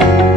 Thank you.